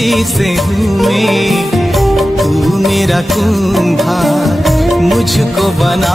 मिट्टी से हूँ मैं तू मेरा कुंभार मुझको बना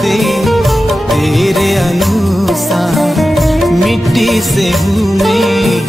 दे। तेरे अनुसार मिट्टी से हूँ मैं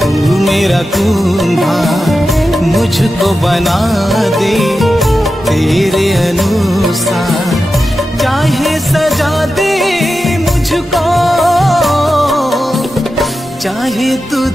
तू मेरा कुंभार मुझको बना दे।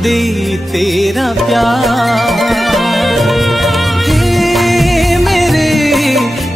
दे तेरा प्यार। हे मेरे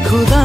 खुदा।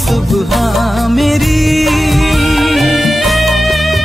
सुबह मेरी।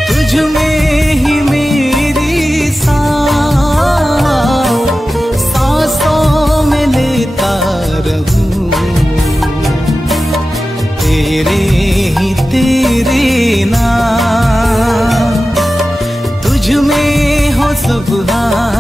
तुझ में ही मेरी सांस। में लेता रहूँ। तेरे ही तेरे नाम। तुझ में हो सुबह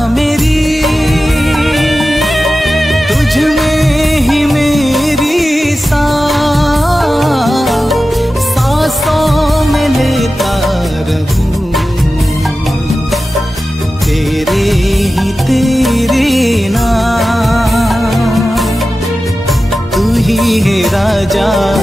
ही है राजा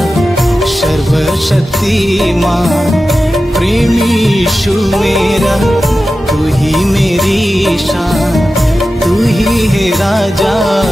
सर्वशक्तिमान प्रेमी यीशु मेरा, तू ही मेरी शान। तू ही है राजा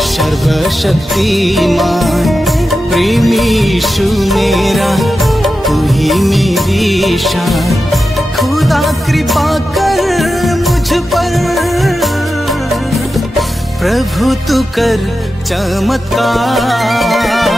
सर्वशक्तिमान प्रेमी यीशु मेरा, तू ही मेरी शान। खुदा कृपा कर मुझ पर। प्रभु तू कर चमत्कार।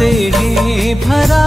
से है भरा।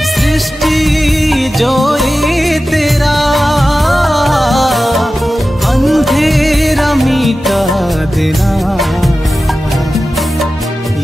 सृष्टि जो ये तेरा, अंधेरा मिटा देना।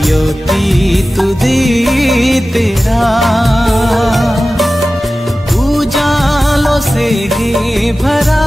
योती तुदे तेरा। उजालों से है भरा।